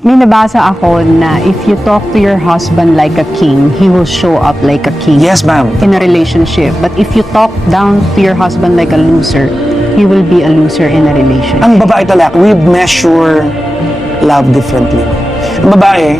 May nabasa ako na if you talk to your husband like a king, he will show up like a king Yes, ma'am. in a relationship. But if you talk down to your husband like a loser, he will be a loser in a relationship. Ang babae talaga, we measure love differently. Ang babae,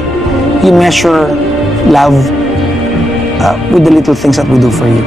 you measure love uh, with the little things that we do for you.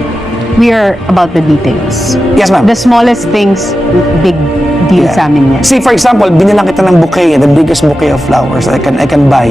We are about the details. Yes, ma'am. The smallest things, big deal sa amin yan. See, for example, binilang kita ng bouquet, the biggest bouquet of flowers I can I can buy.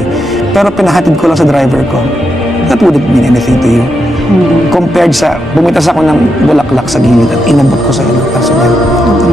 Pero pinahatid ko lang sa driver ko. That wouldn't mean anything to you. Compared sa, bumitas ako ng bulaklak sa gilid at inabot ko sa iyo ng personal.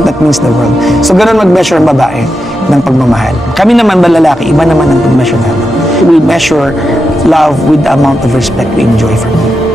That means the world. So, ganun mag-measure ang babae ng pagmamahal. Kami naman, ba lalaki, iba naman ang pag-measure namin. We measure love with the amount of respect we enjoy from you.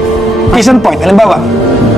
Case in point, halimbawa,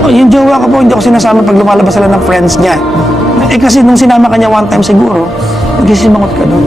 oh, yung jowa ko po, hindi ako sinasama pag lumalabas sila ng friends niya. Eh kasi nung sinama ka niya one time siguro, nagsisimangot ka doon.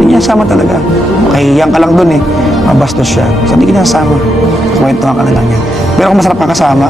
Hindi niya sama talaga. Makahiyang ka lang doon eh. Mabastos siya. So hindi ka niya sama. Kwentuhan ka na lang yan. Pero kung masarap ka kasama,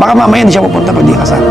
baka mamaya hindi siya pupunta pag di ka kasama.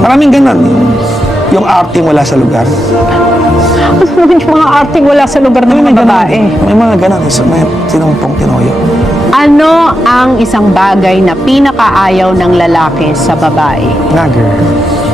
Maraming ganun. Yung, yung arting wala sa lugar. yung mga arting wala sa lugar ng mga babae. May mga ganun. So, may sinumpong tinoyo. Ano ang isang bagay na pinakaayaw ng lalaki sa babae? Nagger.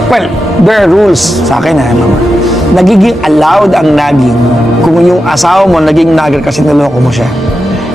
Well, there are rules sa akin ha, mama. Nagiging allowed ang nagging kung yung asawa mo naging nagger kasi niloko mo siya.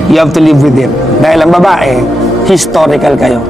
You have to live with it. Dahil ang babae, historical kayo.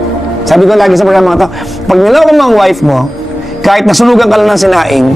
Sabi ko lagi sa programa to, pag niloko mo ang wife mo, kahit nasunugan ka lang ng sinaing,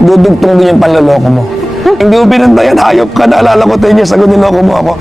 dudugtong din yung panloloko mo. Hindi mo pinantayan, hayop ka, naalala ko 10 years ago, niloko mo ako.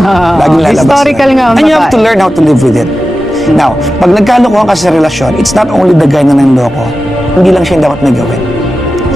Laging lalabas historical nga And you have to learn how to live with it. Now, pag nagkalokohan ka sa relasyon, it's not only the guy na nanloko, hindi lang siya yung dapat may gawin.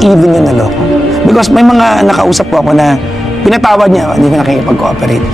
Even yung naloko. Because may mga nakausap ko ako na pinatawad niya, hindi ka nakikipag-cooperate.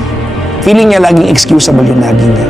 Feeling niya laging excusable yung naging niya.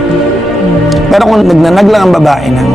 Pero kung nagnanag lang ang babae ng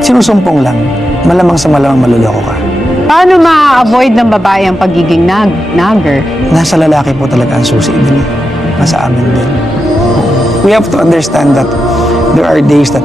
sinusumpong lang, malamang sa malamang maluloko ka. Paano ma-avoid ng babae ang pagiging nag nagger? Nasa lalaki po talaga ang susi din. Eh. Nasa amin din. We have to understand that there are days that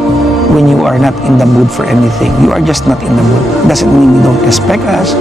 when you are not in the mood for anything, you are just not in the mood. Doesn't mean you don't respect us.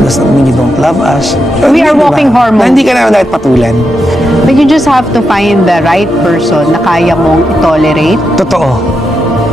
Doesn't mean you don't love us. We are walking hormones. Na hindi ka naman dapat patulan. But you just have to find the right person na kaya mong i-tolerate Totoo.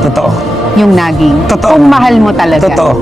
Totoo. yung naging. Totoo. Kung mahal mo talaga. Totoo.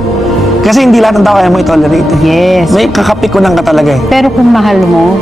Kasi hindi lahat ng tao kaya mo i-tolerate. eh. Yes. May kakapikunan ka talaga eh. Pero kung mahal mo,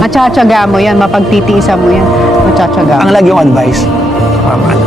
matsatsaga mo yan, mapagtitiisa mo yan, matsatsaga Ang mo. lagi yung advice, um, ano,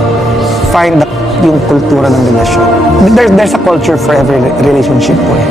find the, yung kultura ng relasyon. There's, there's a culture for every re- relationship po eh.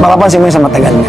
Mapapansin mo yun sa matagal na.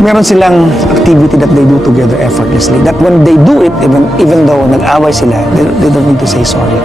Meron silang activity that they do together effortlessly. That when they do it, even even though nag-away sila, they, they don't need to say sorry.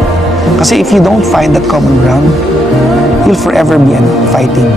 Kasi if you don't find that common ground, you'll forever be ano, fighting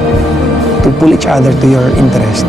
to pull each other to your interest.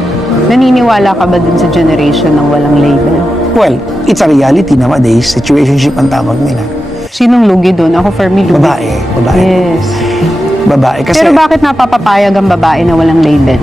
Naniniwala ka ba dun sa generation ng walang label? Well, it's a reality nowadays. Situationship ang tawag nila. Sinong lugi dun? Ako for me, lugi. Babae, babae. Yes. Babae. Kasi, Pero bakit napapapayag ang babae na walang label?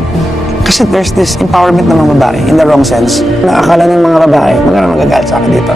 kasi there's this empowerment ng mga babae in the wrong sense. Nakakala ng mga babae, mga magagalit sa akin dito,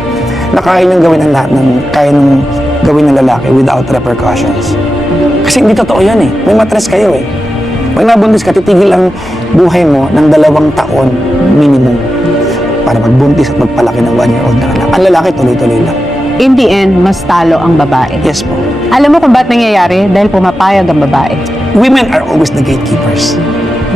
na kaya niyang gawin ang lahat ng kaya niyang gawin ng lalaki without repercussions. Kasi hindi totoo yan eh. May matres kayo eh. Pag nabuntis ka, titigil ang buhay mo ng dalawang taon minimum para magbuntis at magpalaki ng one-year-old na anak. Ang lalaki tuloy-tuloy lang. In the end, mas talo ang babae. Yes po. Alam mo kung ba't nangyayari? Dahil pumapayag ang babae. women are always the gatekeepers.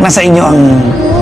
Nasa inyo ang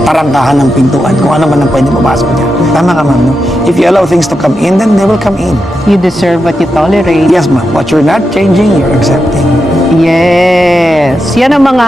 tarangkahan ng pintuan kung ano man ang pwede papasok dyan. Tama ka, ma'am. No? If you allow things to come in, then they will come in. You deserve what you tolerate. Yes, ma'am. What you're not changing, you're accepting. Yes. Yan ang mga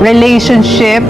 relationship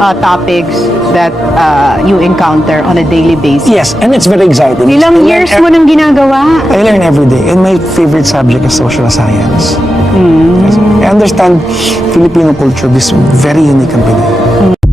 uh, topics that uh, you encounter on a daily basis. Yes, and it's very exciting. Ilang years mo nang ginagawa? I learn every day. And my favorite subject is social science. Yes. Understand Filipino culture, this very unique ang.